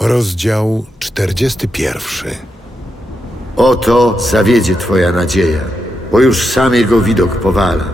Rozdział 41. Oto zawiedzie twoja nadzieja, bo już sam jego widok powala.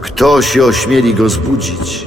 Kto się ośmieli go zbudzić?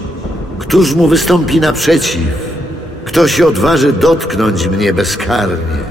Któż mu wystąpi naprzeciw? Kto się odważy dotknąć mnie bezkarnie?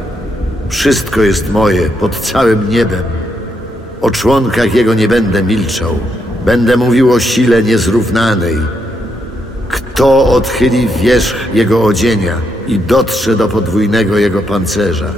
Wszystko jest moje pod całym niebem. O członkach jego nie będę milczał. Będę mówił o sile niezrównanej. Kto odchyli wierzch jego odzienia i dotrze do podwójnego jego pancerza?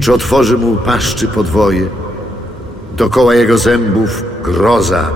Czy otworzy mu paszczy podwoje? Dokoła jego zębów groza.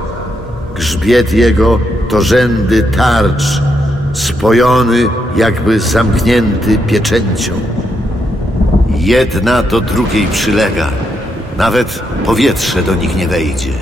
Grzbiet jego to rzędy tarcz, spojony jakby zamknięty pieczęcią. Jedna do drugiej przylega. Nawet powietrze do nich nie wejdzie.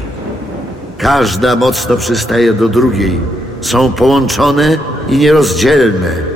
Każda mocno przystaje do drugiej. Są połączone i nierozdzielne.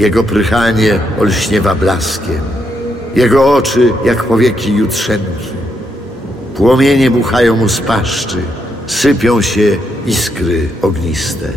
Jego prychanie olśniewa blaskiem. Jego oczy jak powieki jutrzenki. Płomienie buchają mu z paszczy. Sypią się iskry ogniste.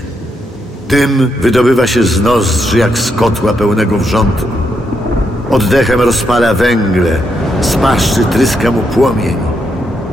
Dym wydobywa się z nozdrzy jak z kotła pełnego wrzątku. Oddechem rozpala węgle, z paszczy tryska mu płomień.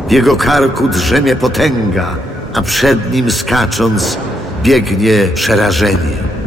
W jego karku drzemie potęga, a przed nim skacząc biegnie przerażenie.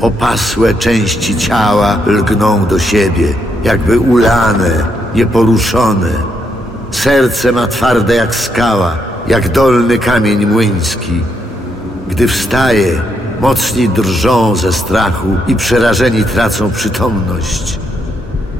Opasłe części ciała lgną do siebie, jakby ulane, nieporuszone. Serce ma twarde jak skała, jak dolny kamień młyński. Gdy wstaje, mocni drżą ze strachu i przerażeni tracą przytomność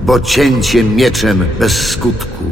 bo cięcie mieczem bez skutku,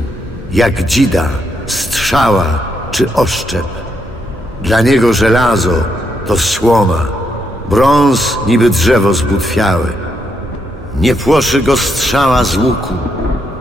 jak dzida, strzała czy oszczep. Dla niego żelazo to słoma, brąz niby drzewo zbutwiałe. Nie płoszy go strzała z łuku,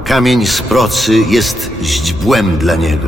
kamień z procy jest źdźbłem dla niego.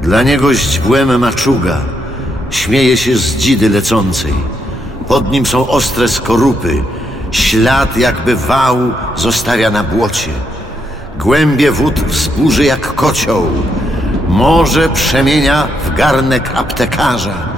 Dla niego źdźbłem maczuga, śmieje się z dzidy lecącej. Pod nim są ostre skorupy, Ślad jakby wał zostawia na błocie. Głębie wód wzburzy jak kocioł. Morze przemienia w garnek aptekarza.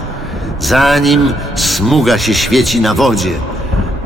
Zanim smuga się świeci na wodzie,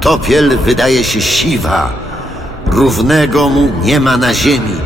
topiel wydaje się siwa. Równego mu nie ma na ziemi.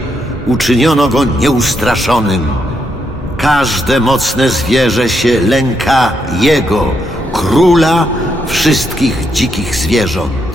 Uczyniono go nieustraszonym. Każde mocne zwierzę się lęka jego, króla wszystkich dzikich zwierząt.